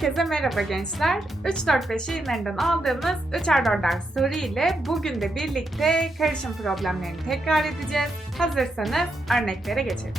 Herkese merhaba gençler. 3-4-5 eğilimlerinden aldığımız 3'er 4'er soru ile bugün de birlikte karışım problemlerini tekrar edeceğiz. Hazırsanız örneklere geçelim.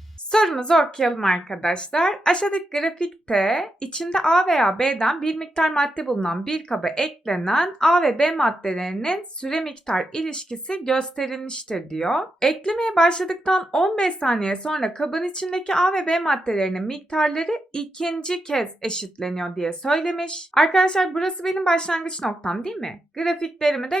Sorumuzu okuyalım arkadaşlar. Aşağıdaki grafikte içinde A veya B'den bir miktar madde bulunan bir kaba eklenen A ve B maddelerinin süre miktar ilişkisi gösterilmiştir diyor. Eklemeye başladıktan 15 saniye sonra kabın içindeki A ve B maddelerinin miktarları ikinci kez eşitleniyor diye söylemiş. Arkadaşlar burası benim başlangıç noktam değil mi? Grafiklerimi de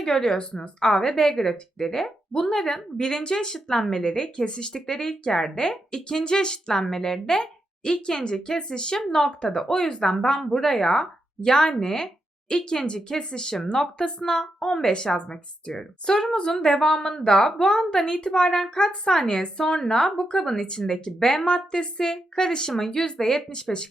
görüyorsunuz. A ve B grafikleri. Bunların birinci eşitlenmeleri kesiştikleri ilk yerde, ikinci eşitlenmeleri de ikinci kesişim noktada. O yüzden ben buraya yani ikinci kesişim noktasına 15 yazmak istiyorum. Sorumuzun devamında bu andan itibaren kaç saniye sonra bu kabın içindeki B maddesi karışımın %75'i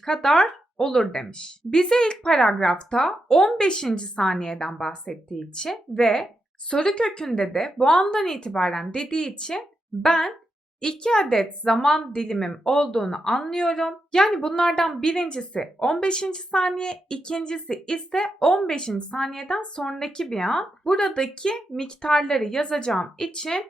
kadar olur demiş. Bize ilk paragrafta 15. saniyeden bahsettiği için ve soru kökünde de bu andan itibaren dediği için ben 2 adet zaman dilimim olduğunu anlıyorum. Yani bunlardan birincisi 15. saniye, ikincisi ise 15. saniyeden sonraki bir an. Buradaki miktarları yazacağım için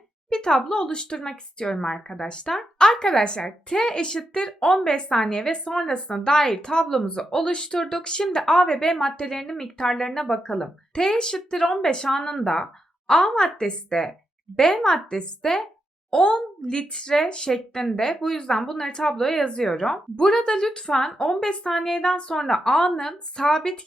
bir tablo oluşturmak istiyorum arkadaşlar. Arkadaşlar t eşittir 15 saniye ve sonrasına dair tablomuzu oluşturduk. Şimdi A ve B maddelerinin miktarlarına bakalım. T eşittir 15 anında A maddesi de B maddesi de 10 litre şeklinde. Bu yüzden bunları tabloya yazıyorum. Burada lütfen 15 saniyeden sonra A'nın sabit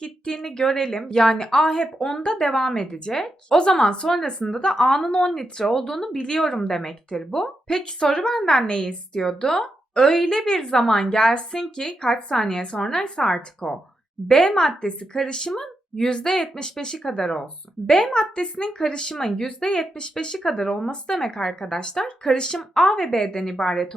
gittiğini görelim. Yani A hep 10'da devam edecek. O zaman sonrasında da A'nın 10 litre olduğunu biliyorum demektir bu. Peki soru benden neyi istiyordu? Öyle bir zaman gelsin ki kaç saniye sonraysa artık o. B maddesi karışımın %75'i kadar olsun. B maddesinin karışımın %75'i kadar olması demek arkadaşlar karışım A ve B'den ibaret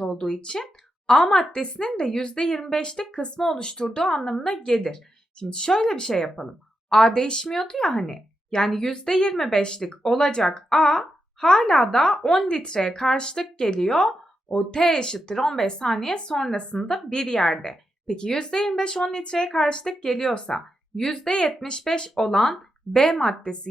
olduğu için A maddesinin de %25'lik kısmı oluşturduğu anlamına gelir. Şimdi şöyle bir şey yapalım. A değişmiyordu ya hani. Yani %25'lik olacak A hala da 10 litreye karşılık geliyor. O T eşittir 15 saniye sonrasında bir yerde. Peki %25 10 litreye karşılık geliyorsa %75 olan B maddesi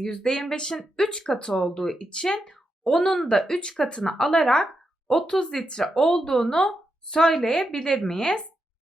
%25'in 3 katı olduğu için onun da 3 katını alarak 30 litre olduğunu söyleyebilir miyiz?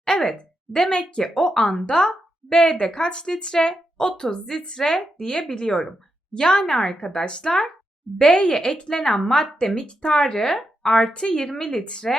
Evet, demek ki o anda B'de kaç litre? 30 litre diyebiliyorum. Yani arkadaşlar B'ye eklenen madde miktarı artı 20 litre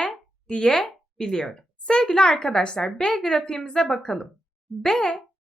diyebiliyorum. Sevgili arkadaşlar B grafiğimize bakalım. B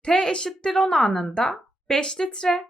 T eşittir 10 anında 5 litre,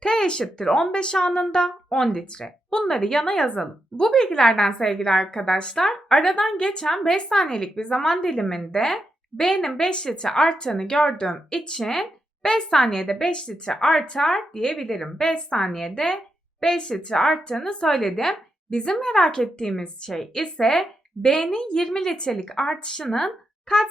T eşittir 15 anında 10 litre. Bunları yana yazalım. Bu bilgilerden sevgili arkadaşlar aradan geçen 5 saniyelik bir zaman diliminde B'nin 5 litre arttığını gördüğüm için 5 saniyede 5 litre artar diyebilirim. 5 saniyede 5 litre arttığını söyledim. Bizim merak ettiğimiz şey ise B'nin 20 litrelik artışının kaç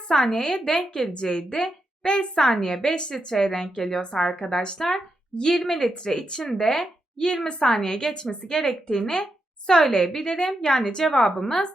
saniyeye denk geleceğiydi. 5 saniye 5 litreye denk geliyorsa arkadaşlar 20 litre içinde 20 saniye geçmesi gerektiğini söyleyebilirim. Yani cevabımız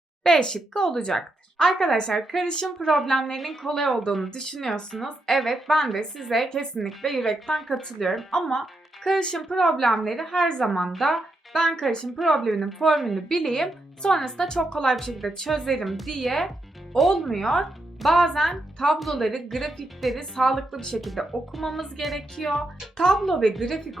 B şıkkı olacaktır. Arkadaşlar karışım problemlerinin kolay olduğunu düşünüyorsunuz. Evet ben de size kesinlikle yürekten katılıyorum ama karışım problemleri her zaman da ben karışım probleminin formülünü bileyim sonrasında çok kolay bir şekilde çözerim diye olmuyor. Bazen tabloları, grafikleri sağlıklı bir şekilde okumamız gerekiyor. Tablo ve grafik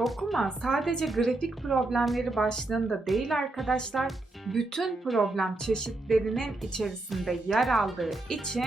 okuma sadece grafik problemleri başlığında değil arkadaşlar. Bütün problem çeşitlerinin içerisinde yer aldığı için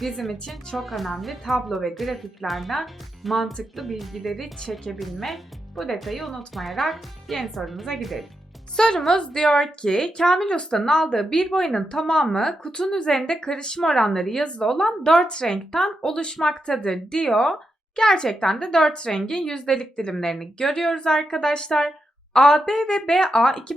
bizim için çok önemli tablo ve grafiklerden mantıklı bilgileri çekebilmek. Bu detayı unutmayarak yeni sorumuza gidelim. Sorumuz diyor ki Kamil Usta'nın aldığı bir boyanın tamamı kutunun üzerinde karışım oranları yazılı olan 4 renkten oluşmaktadır diyor. Gerçekten de 4 rengin yüzdelik dilimlerini görüyoruz arkadaşlar. AB ve BA iki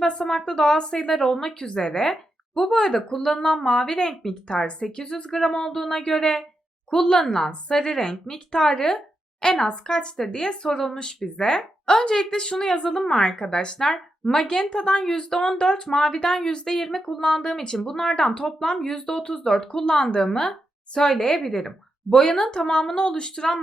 basamaklı doğal sayılar olmak üzere bu boyada kullanılan mavi renk miktarı 800 gram olduğuna göre kullanılan sarı renk miktarı en az kaçtır diye sorulmuş bize. Öncelikle şunu yazalım mı arkadaşlar? Magenta'dan %14, maviden %20 kullandığım için bunlardan toplam %34 kullandığımı söyleyebilirim. Boyanın tamamını oluşturan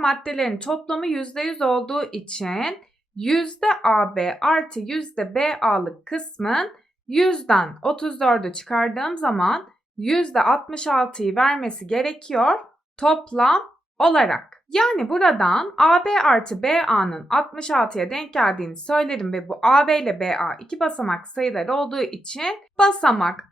maddelerin toplamı %100 olduğu için %AB artı %BA'lık kısmın 100'den 34'ü çıkardığım zaman %66'yı vermesi gerekiyor toplam olarak. Yani buradan AB artı BA'nın 66'ya denk geldiğini söylerim ve bu AB ile BA iki basamak sayılar olduğu için basamak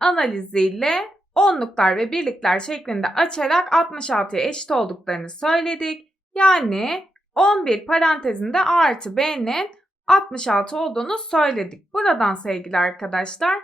analiziyle onluklar ve birlikler şeklinde açarak 66'ya eşit olduklarını söyledik. Yani 11 parantezinde A artı B'nin 66 olduğunu söyledik. Buradan sevgili arkadaşlar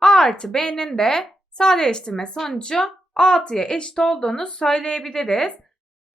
A artı B'nin de sadeleştirme sonucu 6'ya eşit olduğunu söyleyebiliriz.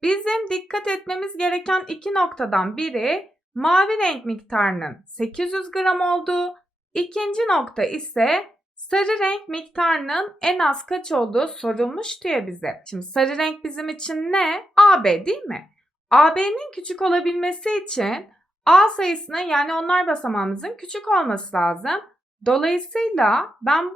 Bizim dikkat etmemiz gereken iki noktadan biri mavi renk miktarının 800 gram olduğu, ikinci nokta ise sarı renk miktarının en az kaç olduğu sorulmuştu ya bize. Şimdi sarı renk bizim için ne? AB değil mi? AB'nin küçük olabilmesi için A sayısının yani onlar basamağımızın küçük olması lazım. Dolayısıyla ben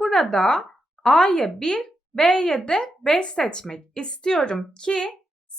burada A'ya 1, B'ye de 5 seçmek istiyorum ki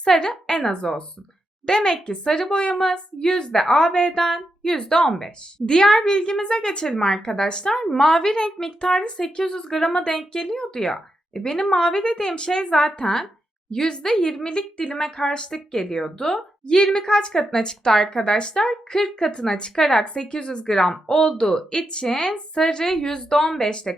sarı en az olsun. Demek ki sarı boyamız %AB'den %15. Diğer bilgimize geçelim arkadaşlar. Mavi renk miktarı 800 grama denk geliyordu ya. E benim mavi dediğim şey zaten %20'lik dilime karşılık geliyordu. 20 kaç katına çıktı arkadaşlar? 40 katına çıkarak 800 gram olduğu için sarı %15'te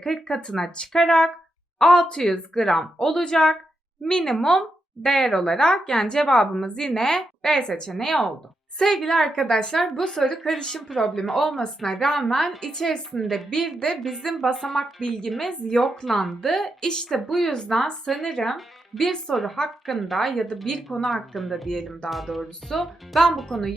40 katına çıkarak 600 gram olacak. Minimum değer olarak yani cevabımız yine B seçeneği oldu. Sevgili arkadaşlar bu soru karışım problemi olmasına rağmen içerisinde bir de bizim basamak bilgimiz yoklandı. İşte bu yüzden sanırım bir soru hakkında ya da bir konu hakkında diyelim daha doğrusu ben bu konuyu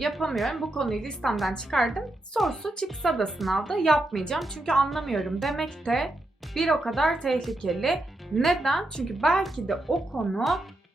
yapamıyorum. Bu konuyu listemden çıkardım. Sorusu çıksa da sınavda yapmayacağım. Çünkü anlamıyorum demek de bir o kadar tehlikeli. Neden? Çünkü belki de o konu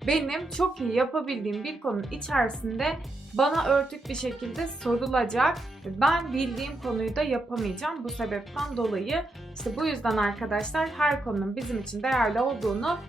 benim çok iyi yapabildiğim bir konunun içerisinde bana örtük bir şekilde sorulacak. Ben bildiğim konuyu da yapamayacağım bu sebepten dolayı. İşte bu yüzden arkadaşlar her konunun bizim için değerli olduğunu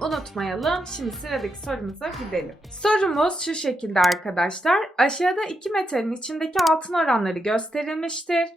unutmayalım. Şimdi sıradaki sorumuza gidelim. Sorumuz şu şekilde arkadaşlar. Aşağıda iki metalin içindeki altın oranları gösterilmiştir.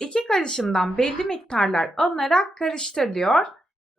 İki karışımdan belli miktarlar alınarak karıştırılıyor.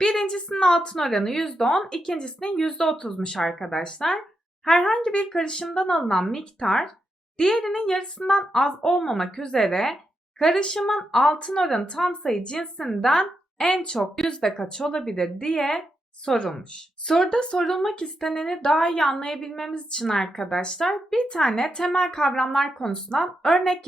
Birincisinin altın oranı %10, ikincisinin %30'muş arkadaşlar. Herhangi bir karışımdan alınan miktar diğerinin yarısından az olmamak üzere karışımın altın oranı tam sayı cinsinden en çok yüzde kaç olabilir diye sorulmuş. Soruda sorulmak isteneni daha iyi anlayabilmemiz için arkadaşlar bir tane temel kavramlar konusundan örnek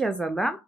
yazalım.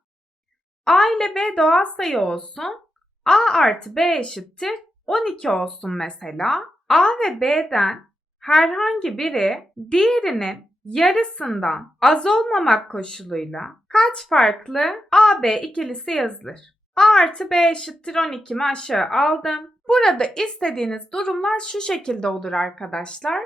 A ile B doğal sayı olsun. A artı B eşittir 12 olsun mesela. A ve B'den herhangi biri diğerinin yarısından az olmamak koşuluyla kaç farklı AB ikilisi yazılır? A artı B eşittir 12 mi aşağı aldım. Burada istediğiniz durumlar şu şekilde olur arkadaşlar.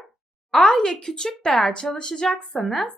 A'ya küçük değer çalışacaksanız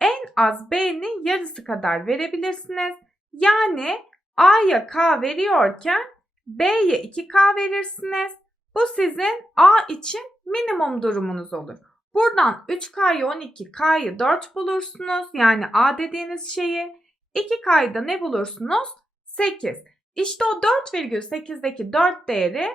en az B'nin yarısı kadar verebilirsiniz. Yani A'ya K veriyorken B'ye 2K verirsiniz. Bu sizin A için minimum durumunuz olur. Buradan 3K'yı 12, K'yı 4 bulursunuz. Yani A dediğiniz şeyi. 2K'yı da ne bulursunuz? 8. İşte o 4,8'deki 4 değeri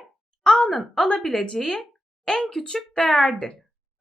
A'nın alabileceği en küçük değerdir.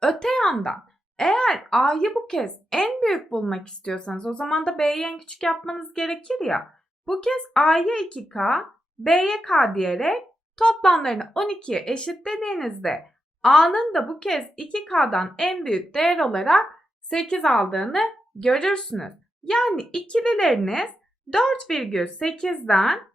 Öte yandan eğer A'yı bu kez en büyük bulmak istiyorsanız o zaman da B'yi en küçük yapmanız gerekir ya. Bu kez A'ya 2K, B'ye K diyerek toplamlarını 12'ye eşitlediğinizde A'nın da bu kez 2K'dan en büyük değer olarak 8 aldığını görürsünüz. Yani ikilileriniz 4,8'den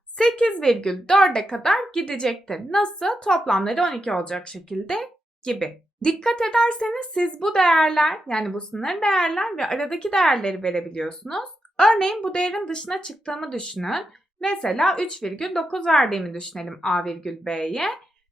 8,4'e kadar gidecektir. Nasıl? Toplamları 12 olacak şekilde gibi. Dikkat ederseniz siz bu değerler yani bu sınır değerler ve aradaki değerleri verebiliyorsunuz. Örneğin bu değerin dışına çıktığımı düşünün. Mesela 3,9 verdiğimi düşünelim A virgül B'ye.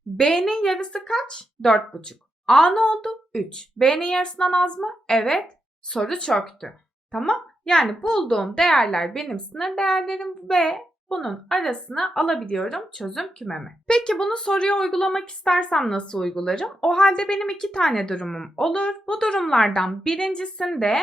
B'nin yarısı kaç? 4,5. A ne oldu? 3. B'nin yarısından az mı? Evet. Soru çöktü. Tamam. Yani bulduğum değerler benim sınır değerlerim ve bunun arasına alabiliyorum çözüm kümemi. Peki bunu soruya uygulamak istersem nasıl uygularım? O halde benim iki tane durumum olur. Bu durumlardan birincisinde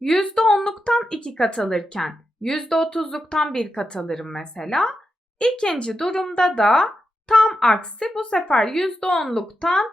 %10'luktan 2 kat alırken %30'luktan 1 kat alırım mesela. İkinci durumda da tam aksi bu sefer %10'luktan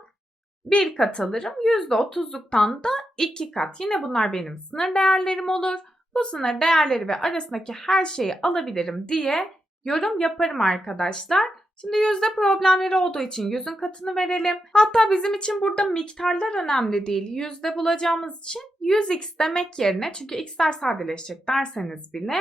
1 kat alırım. %30'luktan da 2 kat. Yine bunlar benim sınır değerlerim olur. Bu sınır değerleri ve arasındaki her şeyi alabilirim diye yorum yaparım arkadaşlar. Şimdi yüzde problemleri olduğu için yüzün katını verelim. Hatta bizim için burada miktarlar önemli değil. Yüzde bulacağımız için 100x demek yerine çünkü x'ler sadeleşecek derseniz bile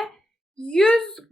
100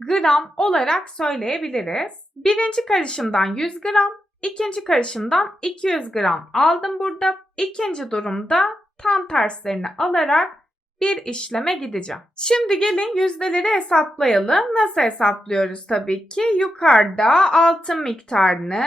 gram olarak söyleyebiliriz. Birinci karışımdan 100 gram, ikinci karışımdan 200 gram aldım burada. İkinci durumda tam terslerini alarak bir işleme gideceğim. Şimdi gelin yüzdeleri hesaplayalım. Nasıl hesaplıyoruz tabii ki? Yukarıda altın miktarını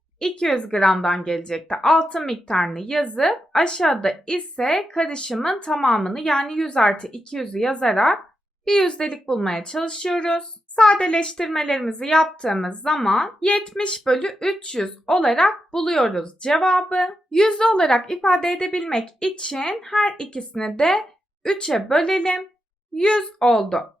200 gramdan gelecekti. Altın miktarını yazıp aşağıda ise karışımın tamamını yani 100 artı 200'ü yazarak bir yüzdelik bulmaya çalışıyoruz. Sadeleştirmelerimizi yaptığımız zaman 70 bölü 300 olarak buluyoruz cevabı. Yüzde olarak ifade edebilmek için her ikisini de 3'e bölelim. 100 oldu.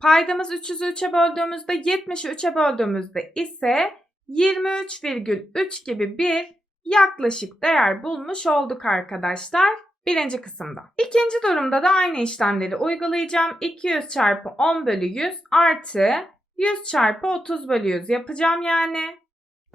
Paydamız 300'ü 3'e böldüğümüzde 70'i 3'e böldüğümüzde ise 23,3 gibi bir yaklaşık değer bulmuş olduk arkadaşlar. Birinci kısımda. İkinci durumda da aynı işlemleri uygulayacağım. 200 çarpı 10 bölü 100 artı 100 çarpı 30 bölü 100 yapacağım yani.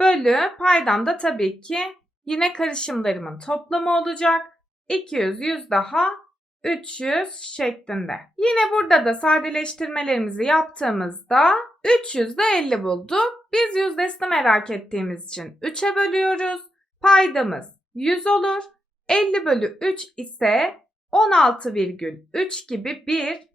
Bölü paydam da tabii ki yine karışımlarımın toplamı olacak. 200, 100 daha 300 şeklinde. Yine burada da sadeleştirmelerimizi yaptığımızda 300'de 50 bulduk. Biz yüzdesini merak ettiğimiz için 3'e bölüyoruz. Paydamız 100 olur. 50 bölü 3 ise 16,3 gibi bir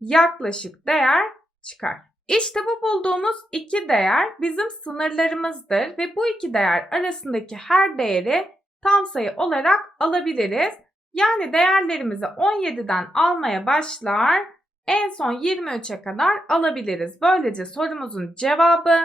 yaklaşık değer çıkar. İşte bu bulduğumuz iki değer bizim sınırlarımızdır ve bu iki değer arasındaki her değeri tam sayı olarak alabiliriz. Yani değerlerimizi 17'den almaya başlar, en son 23'e kadar alabiliriz. Böylece sorumuzun cevabı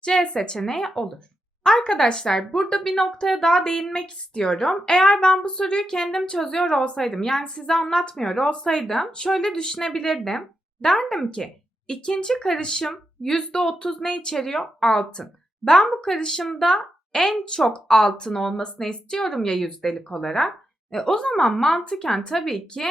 C seçeneği olur. Arkadaşlar burada bir noktaya daha değinmek istiyorum. Eğer ben bu soruyu kendim çözüyor olsaydım yani size anlatmıyor olsaydım şöyle düşünebilirdim. Derdim ki ikinci karışım %30 ne içeriyor? Altın. Ben bu karışımda en çok altın olmasını istiyorum ya yüzdelik olarak. E, o zaman mantıken tabii ki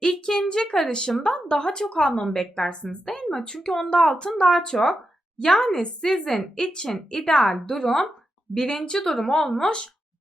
ikinci karışımdan daha çok almamı beklersiniz değil mi? Çünkü onda altın daha çok. Yani sizin için ideal durum birinci durum olmuş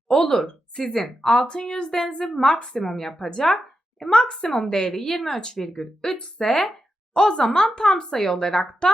olur. Sizin altın yüzdenizi maksimum yapacak. E, maksimum değeri 23,3 ise o zaman tam sayı olarak da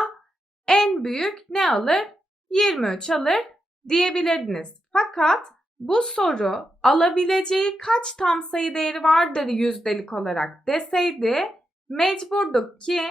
en büyük ne alır? 23 alır diyebilirdiniz. Fakat bu soru alabileceği kaç tam sayı değeri vardır yüzdelik olarak deseydi mecburduk ki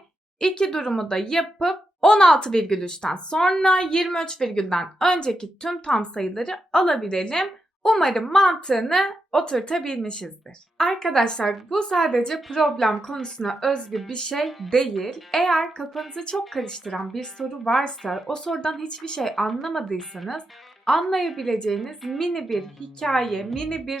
iki durumu da yapıp 16,3'ten sonra 23,'den önceki tüm tam sayıları alabilelim. Umarım mantığını oturtabilmişizdir. Arkadaşlar bu sadece problem konusuna özgü bir şey değil. Eğer kafanızı çok karıştıran bir soru varsa, o sorudan hiçbir şey anlamadıysanız anlayabileceğiniz mini bir hikaye, mini bir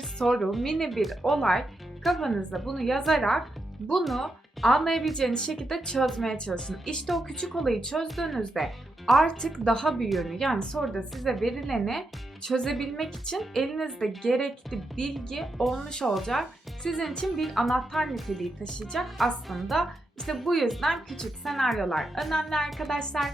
soru, mini bir olay kafanızda bunu yazarak bunu anlayabileceğiniz şekilde çözmeye çalışın. İşte o küçük olayı çözdüğünüzde artık daha büyüğünü yani soruda size verileni çözebilmek için elinizde gerekli bilgi olmuş olacak. Sizin için bir anahtar niteliği taşıyacak aslında. İşte bu yüzden küçük senaryolar önemli arkadaşlar.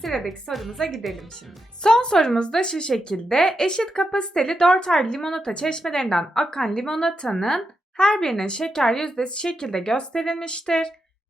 Sıradaki sorumuza gidelim şimdi. Son sorumuz da şu şekilde. Eşit kapasiteli 4 ayrı limonata çeşmelerinden akan limonatanın her birinin şeker yüzdesi şekilde gösterilmiştir.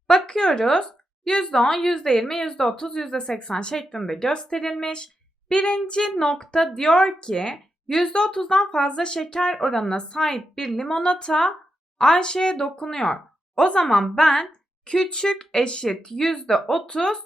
Bakıyoruz. %10, %20, %30, %80 şeklinde gösterilmiş. Birinci nokta diyor ki %30'dan fazla şeker oranına sahip bir limonata Ayşe'ye dokunuyor. O zaman ben küçük eşit %30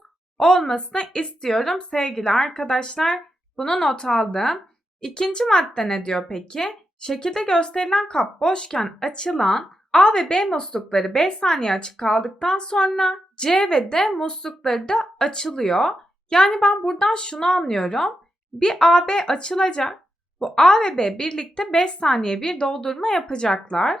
olmasını istiyorum sevgili arkadaşlar. Bunu not aldım. İkinci madde ne diyor peki? Şekilde gösterilen kap boşken açılan A ve B muslukları 5 saniye açık kaldıktan sonra C ve D muslukları da açılıyor. Yani ben buradan şunu anlıyorum. Bir AB açılacak. Bu A ve B birlikte 5 saniye bir doldurma yapacaklar.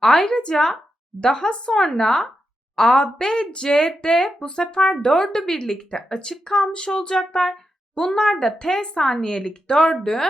Ayrıca daha sonra A, B, C, D bu sefer dördü birlikte açık kalmış olacaklar. Bunlar da T saniyelik dördü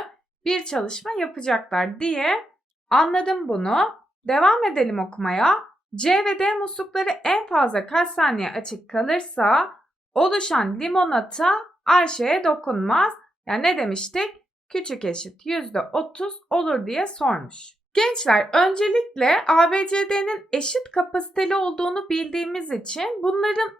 bir çalışma yapacaklar diye anladım bunu. Devam edelim okumaya. C ve D muslukları en fazla kaç saniye açık kalırsa oluşan limonata Ayşe'ye dokunmaz. Yani ne demiştik? Küçük eşit %30 olur diye sormuş. Gençler öncelikle ABCD'nin eşit kapasiteli olduğunu bildiğimiz için bunların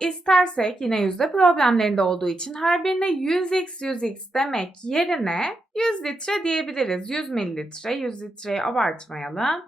istersek yine yüzde problemlerinde olduğu için her birine 100x 100x demek yerine 100 litre diyebiliriz. 100 mililitre 100 litreyi abartmayalım.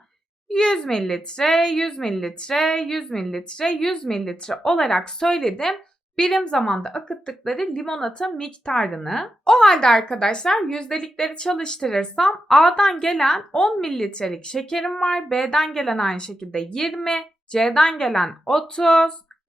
100 mililitre, 100 mililitre, 100 mililitre, 100 mililitre olarak söyledim birim zamanda akıttıkları limonata miktarını. O halde arkadaşlar yüzdelikleri çalıştırırsam A'dan gelen 10 mililitrelik şekerim var. B'den gelen aynı şekilde 20, C'den gelen 30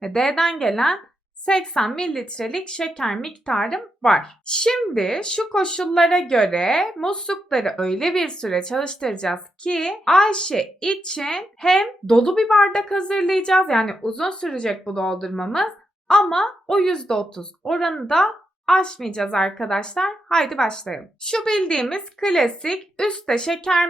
ve D'den gelen 80 mililitrelik şeker miktarım var. Şimdi şu koşullara göre muslukları öyle bir süre çalıştıracağız ki Ayşe için hem dolu bir bardak hazırlayacağız yani uzun sürecek bu doldurmamız ama o %30 oranı da aşmayacağız arkadaşlar. Haydi başlayalım. Şu bildiğimiz klasik üstte şeker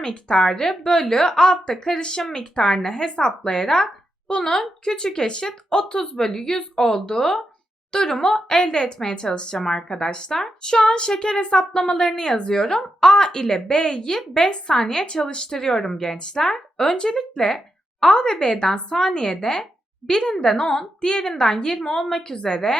miktarı bölü altta karışım miktarını hesaplayarak bunun küçük eşit 30 bölü 100 olduğu durumu elde etmeye çalışacağım arkadaşlar. Şu an şeker hesaplamalarını yazıyorum. A ile B'yi 5 saniye çalıştırıyorum gençler. Öncelikle A ve B'den saniyede Birinden 10, diğerinden 20 olmak üzere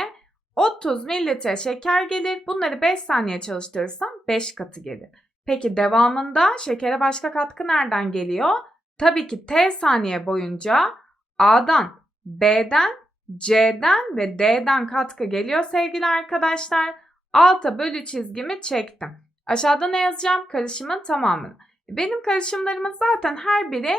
30 mililitre şeker gelir. Bunları 5 saniye çalıştırırsam 5 katı gelir. Peki devamında şekere başka katkı nereden geliyor? Tabii ki T saniye boyunca A'dan, B'den, C'den ve D'den katkı geliyor sevgili arkadaşlar. Alta bölü çizgimi çektim. Aşağıda ne yazacağım? Karışımın tamamını. Benim karışımlarımın zaten her biri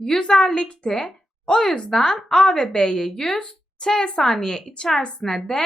150'likti. O yüzden A ve B'ye 100, T saniye içerisine de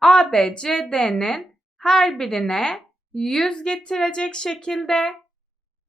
A, B, C, D'nin her birine 100 getirecek şekilde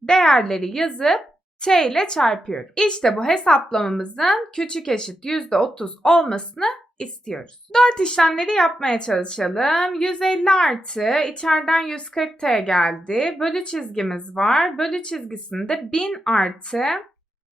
değerleri yazıp T ile çarpıyorum. İşte bu hesaplamamızın küçük eşit %30 olmasını istiyoruz. 4 işlemleri yapmaya çalışalım. 150 artı içeriden 140 T geldi. Bölü çizgimiz var. Bölü çizgisinde 1000 artı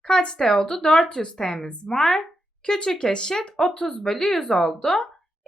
kaç t oldu? 400 t'miz var. Küçük eşit 30 bölü 100 oldu.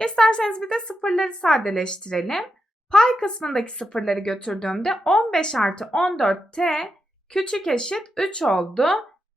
İsterseniz bir de sıfırları sadeleştirelim. Pay kısmındaki sıfırları götürdüğümde 15 artı 14 t küçük eşit 3 oldu.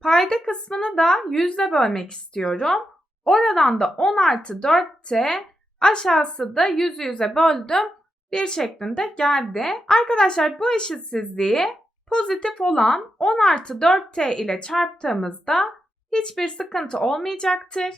Payda kısmını da 100 ile bölmek istiyorum. Oradan da 10 artı 4 t aşağısı da 100'ü 100'e böldüm. Bir şeklinde geldi. Arkadaşlar bu eşitsizliği Pozitif olan 10 artı 4t ile çarptığımızda hiçbir sıkıntı olmayacaktır.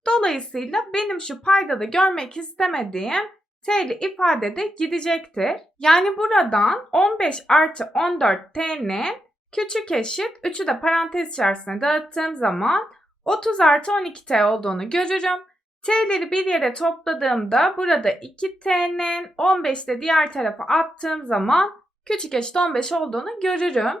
Dolayısıyla benim şu paydada görmek istemediğim t'li ifade de gidecektir. Yani buradan 15 artı 14t'nin küçük eşit 3'ü de parantez içerisine dağıttığım zaman 30 artı 12t olduğunu görürüm. T'leri bir yere topladığımda burada 2t'nin 15 de diğer tarafa attığım zaman küçük eşit 15 olduğunu görürüm.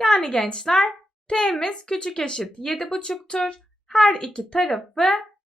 Yani gençler t'miz küçük eşit 7,5'tur. Her iki tarafı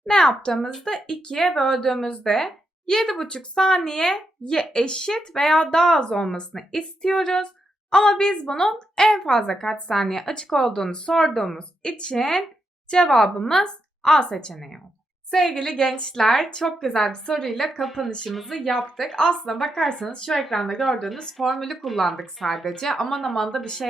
ne yaptığımızda 2'ye böldüğümüzde 7,5 saniye eşit veya daha az olmasını istiyoruz. Ama biz bunun en fazla kaç saniye açık olduğunu sorduğumuz için cevabımız A seçeneği oldu. Sevgili gençler çok güzel bir soruyla kapanışımızı yaptık. Aslına bakarsanız şu ekranda gördüğünüz formülü kullandık sadece. Aman aman da bir şey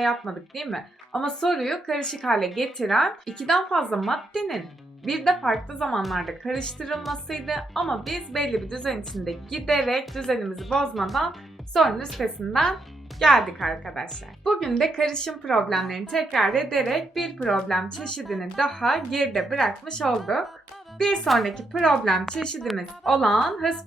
yapmadık değil mi? Ama soruyu karışık hale getiren ikiden fazla maddenin bir de farklı zamanlarda karıştırılmasıydı ama biz belli bir düzen içinde giderek düzenimizi bozmadan sorunun üstesinden geldik arkadaşlar. Bugün de karışım problemlerini tekrar ederek bir problem çeşidini daha geride bırakmış olduk. Bir sonraki problem çeşidimiz olan hız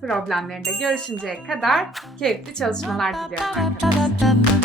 problemlerinde görüşünceye kadar keyifli çalışmalar diliyorum arkadaşlar.